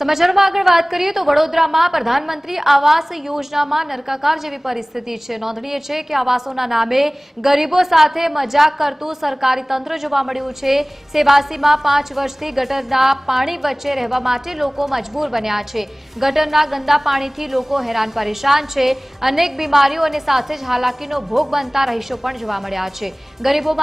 સમાચારમાં આગળ વાત કરીએ તો વડોદરામાં પ્રધાનમંત્રી આવાસ યોજનામાં નરકાકાર જેવી પરિસ્થિતિ છે. નોંધનીય છે કે આવાસોના નામે ગરીબો સાથે મજાક કરતું સરકારી તંત્ર જોવા મળ્યું છે. સેવાસીમાં પાંચ વર્ષથી ગટરના પાણી વચ્ચે રહેવા માટે લોકો મજબૂર બન્યા છે. ગટરના ગંદા પાણીથી લોકો હેરાન પરેશાન છે. અનેક બીમારીઓ અને સાથે જ હાલાકીનો ભોગ બનતા રહીશો પણ જોવા મળ્યા છે. ગરીબો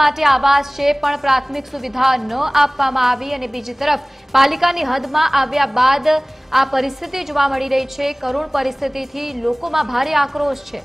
માટે આવાસ છે પણ પ્રાથમિક સુવિધા ન આપવામાં આવી અને બીજી તરફ પાલિકાની હદમાં આવ્યા બાદ આ પરિસ્થિતિ જોવા મળી રહી છે. કરુણ પરિસ્થિતિથી લોકોમાં ભારે આક્રોશ છે.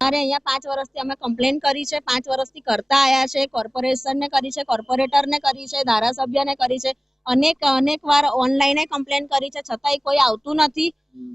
અમારે અહીંયા પાંચ વર્ષથી અમે કમ્પ્લેન કરી છે. પાંચ વર્ષથી કરતા આવ્યા છે. કોર્પોરેશનને કરી છે, કોર્પોરેટરને કરી છે, ધારાસભ્યને કરી છે. અનેક અનેક વાર ઓનલાઈને કમ્પ્લેન કરી છે. છતાંય કોઈ આવતું નથી.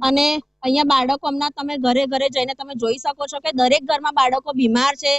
અને અહીંયા બાળકો હમણાં તમે ઘરે ઘરે જઈને તમે જોઈ શકો છો કે દરેક ઘરમાં બાળકો બીમાર છે,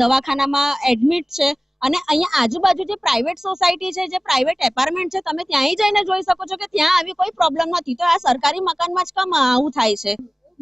દવાખાનામાં એડમિટ છે. અને અહીંયા આજુબાજુ જે પ્રાઇવેટ સોસાયટી છે, જે પ્રાઇવેટ એપાર્ટમેન્ટ છે, તમે ત્યાંય જઈને જોઈ શકો છો કે ત્યાં આવી કોઈ પ્રોબ્લેમ નથી. તો આ સરકારી મકાનમાં જ કામ આવું થાય છે.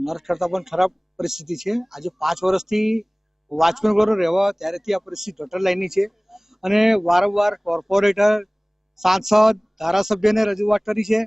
નર્સ કરતા પણ ખરાબ પરિસ્થિતિ છે. આજે પાંચ વર્ષથી વાચમેન ઘરો રહેવા ત્યારેથી આ પરિસ્થિતિ ગટર લાઈનની છે. અને વારંવાર કોર્પોરેટર સાંસદ, ધારાસભ્યને રજૂઆત કરી છે.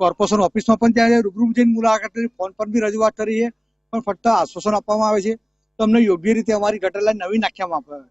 કોર્પોરેશન ઓફિસમાં પણ ત્યાં રૂબરૂ જઈને મુલાકાત કરી ફોન પર બી રજૂઆત કરી છે પણ ફક્ત આશ્વાસન આપવામાં આવે છે. તો અમને યોગ્ય રીતે અમારી ગટર લાઈન નવી નાખવામાં આવે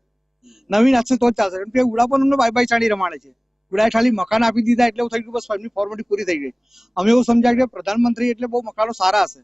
નવી નાખશે તો જ ચાલશે. કેમ કે ઉડા પણ બાય બાય ચાડી રમાડે છે. ઉડાએ ખાલી મકાન આપી દીધા એટલે એવું થઈ ગયું, બસ એમની ફોર્મેલિટી પૂરી થઈ ગઈ. અમે એવું સમજ્યા કે પ્રધાનમંત્રી એટલે બહુ મકાનો સારા હશે.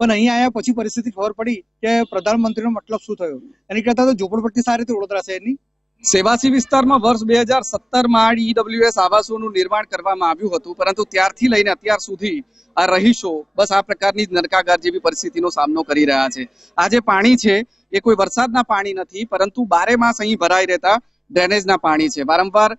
પણ અહીંયા આવ્યા પછી પરિસ્થિતિ ખબર પડી કે પ્રધાનમંત્રીનો મતલબ શું થયો? એની કરતા તો ઝોપડપટ્ટી સારી રીતે વડોદરા શહેરની સેવાસી વિસ્તારમાં વર્ષ બે હજાર સત્તરમાં ઈડબ્લ્યુએસ આવાસોનું નિર્માણ કરવામાં આવ્યું હતું, પરંતુ ત્યારથી લઈને અત્યાર સુધી આ રહીશો બસ આ પ્રકારની નરકાગાર જેવી પરિસ્થિતિનો સામનો કરી રહ્યા છે. આ પાણી છે, એ કોઈ વરસાદના પાણી નથી, પરંતુ બારે માસ અહીં ભરાઈ રહેતા ડ્રેનેજના પાણી છે. વારંવાર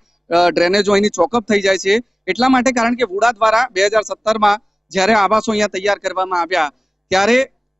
ડ્રેનેજો અહીંની ચોકઅપ થઈ જાય છે, એટલા માટે કારણ કે વુડા દ્વારા બે હજાર સત્તરમાં જ્યારે આવાસો અહીંયા તૈયાર કરવામાં આવ્યા, ત્યારે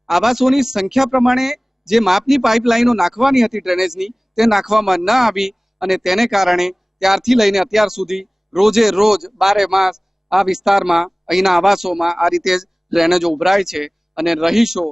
આવાસોની સંખ્યા પ્રમાણે જે માપની પાઇપલાઇનો નાખવાની હતી ડ્રેનેજની તે નાખવામાં ન આવી અને તેને કારણે ત્યારથી લઈને અત્યાર સુધી રોજે રોજ બારે માસ આ વિસ્તારમાં, અહીંના આવાસોમાં આ રીતે જ ડ્રેનેજ ઉભરાય છે અને રહીશો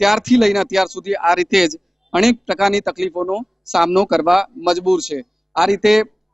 ત્યારથી લઈને અત્યાર સુધી આ રીતે જ અનેક પ્રકારની તકલીફોનો સામનો કરવા મજબૂર છે. આ રીતે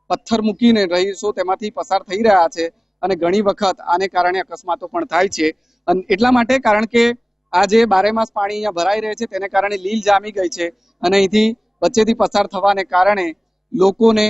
પથ્થર મૂકીને રહીશો તેમાંથી પસાર થઈ રહ્યા છે અને ઘણી વખત આને કારણે અકસ્માતો પણ થાય છે. અને એટલા માટે કારણ કે આ જે બારે માસ પાણી અહીંયા ભરાઈ રહે છે, તેને કારણે લીલ જામી ગઈ છે અને અહીંથી વચ્ચેથી પસાર થવાને કારણે લોકોને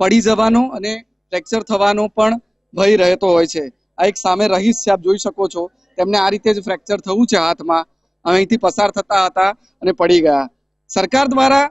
પડી જવાનો અને ફ્રેક્ચર થવાનો પણ ભય રહેતો હોય છે. આ એક સામે રહીશ છે, આપ જોઈ શકો છો. તેમને આ રીતે જ ફ્રેક્ચર થયું છે હાથમાં. અહીંથી પસાર થતા હતા અને પડી ગયા. સરકાર દ્વારા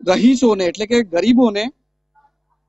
રહીશોને, એટલે કે ગરીબોને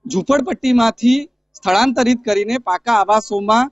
ઝૂંપડપટ્ટીમાંથી સ્થળાંતરિત કરીને પાકા આવાસોમાં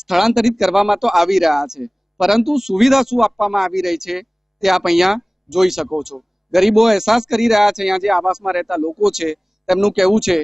સ્થળાંતરિત કરવામાં તો આવી રહ્યા છે. પરંતુ સુવિધા શું આપવામાં આવી રહી છે તે આપ અહીંયા જોઈ શકો છો. ગરીબો અહેસાસ કરી રહ્યા છે. અહીંયા જે આવાસમાં રહેતા લોકો છે, તેમનું કહેવું છે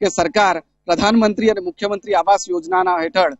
કે સરકાર, પ્રધાનમંત્રી અને મુખ્યમંત્રી આવાસ યોજનાના હેઠળ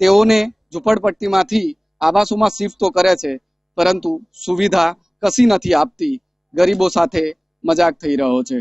તેઓને ઝૂંપડપટ્ટીમાંથી આવાસોમાં શિફ્ટ તો કરે છે, પરંતુ સુવિધા કશી નથી આપતી. ગરીબો સાથે મજાક થઈ રહ્યો છે.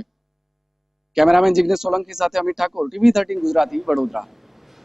કેમેરામેન જિગ્નેશ સોલંકી સાથે અમિત ઠાકોર, ટીવી થર્ટીન ગુજરાતી, વડોદરા.